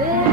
there.